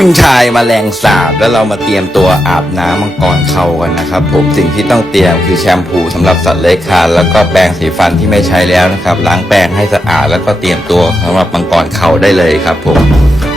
คุณชายมาแมลงสาบแล้วเรามาเตรียมตัวอาบน้ำมังกรเขากันนะครับ ผมสิ่งที่ต้องเตรียมคือแชมพูสำหรับสัตว์เลื้อยคลานแล้วก็แปรงสีฟันที่ไม่ใช้แล้วนะครับล้างแปรงให้สะอาดแล้วก็เตรียมตัวสำหรับมังกรเขาได้เลยครับผม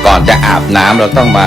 ก่อนจะอาบน้ำเราต้องมา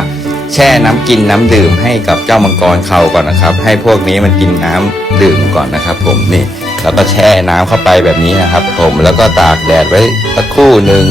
แช่น้ำกินน้ำดื่มให้กับเจ้ามังกรเขาก่อนนะครับ ให้พวกนี้มันกินน้ำดื่มก่อนนะครับ ผมนี่แล้วก็แช่น้ำเข้าไปแบบนี้นะครับ ผมแล้วก็ตากแดดไว้สักครู่หนึ่ง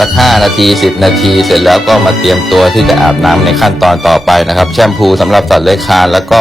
สัก 5 นาที 10 นาที เสร็จแล้วก็มาเตรียมตัวที่จะอาบน้ำในขั้นตอนต่อไปนะครับ แชมพูสำหรับสัตว์เลื้อยคลานแล้วก็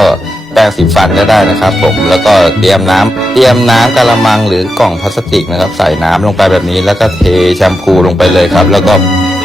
แป้งสีฟันก็ได้นะครับ ผมแล้วก็เตรียมน้ำเตรียมน้ำกะละมังหรือกล่องพลาสติกนะครับ ใส่น้ำลงไปแบบนี้แล้วก็เทแชมพูลงไปเลยครับ แล้วก็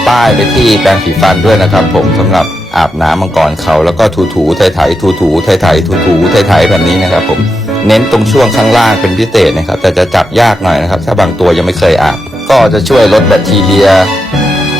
ป้ายไปที่แปรงสีฟันด้วยนะครับ ผมสำหรับอาบน้ำมังกรเขาแล้วก็ถูถูไถไถถูถูไถไถถูถูไถไถแบบนี้นะครับ ผมเน้นตรงช่วงข้างล่างเป็นพิเศษนะครับ แต่จะจับยากหน่อยนะครับ ถ้าบางตัวยังไม่เคยอาบ ก็จะช่วยลดแบคทีเรีย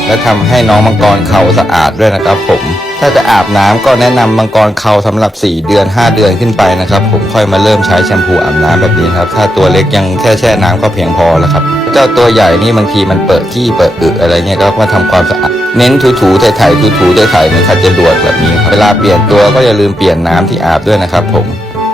และทำให้น้องมังกรเขาสะอาดด้วยนะครับผม ถ้าจะอาบน้ำก็แนะนำมังกรเขาสำหรับ 4 เดือน 5 เดือนขึ้นไปนะครับ ผมค่อยมาเริ่มใช้แชมพูอาบน้ำแบบนี้ครับ ถ้าตัวเล็กยังแค่แช่น้ำก็เพียงพอแล้วครับเจ้าตัวใหญ่นี่บางทีมันเปิดขี้เปิดอึอะไรเงี้ยก็มาทำความสะอาดเน้นถูๆไถ่ๆถูๆไถ่ๆเหมือนขัดจรวดแบบนี้ครับเวลาเปลี่ยนตัวก็อย่าลืมเปลี่ยนน้ำที่อาบด้วยนะครับผม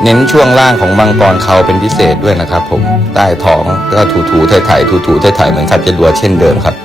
เน้นช่วงล่างของมังกรเขาเป็นพิเศษด้วยนะครับ ผมใต้ท้องก็ถูๆไถ่ๆถูๆไถ่ๆเหมือนขัดจรวเช่นเดิมครับ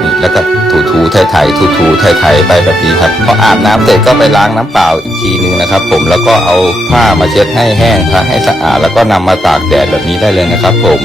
นี่แล้วก็ถูถูไถไถถูถูไถไถไปแบบนี้ครับพออาบน้ำเสร็จก็ไปล้างน้ำเปล่าอีกทีหนึ่งนะครับ ผมแล้วก็เอาผ้ามาเช็ดให้แห้งผ้าให้สะอาดแล้วก็นำมาตากแดดแบบนี้ได้เลยนะครับ ผม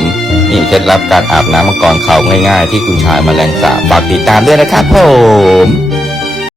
นี่เคล็ดลับการอาบน้ำมังกรเขาง่าย ๆ ที่คุณชายแมลงสาบฝากติดตามด้วยนะครับผม